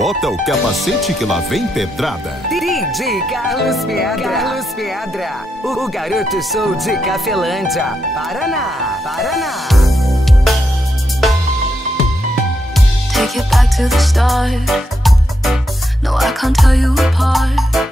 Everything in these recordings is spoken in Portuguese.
Bota o capacete que lá vem pedrada. DJ Carlos Pedra. Carlos Pedra. O, o garoto show de Cafelândia. Paraná. Paraná. Take it back to the start. No, I can't tell you apart.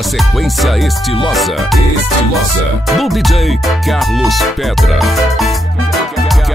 na sequência estilosa, estilosa, do DJ Carlos Pedra.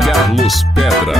Carlos Pedra.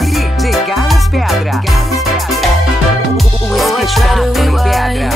DJ Carlos Pedra. Carlos pedra.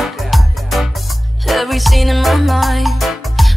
In my mind.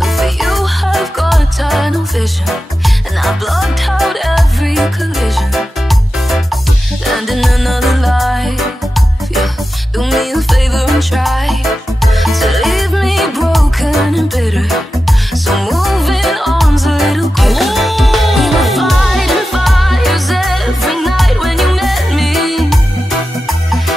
And for you, I've got eternal vision. And I blocked out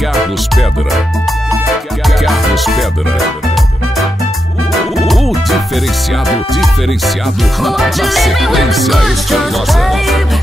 Carlos Pedra. Carlos Pedra. O diferenciado, diferenciado na sequência estilosa.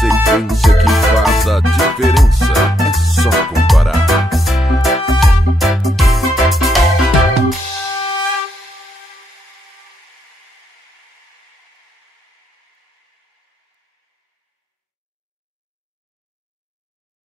sick things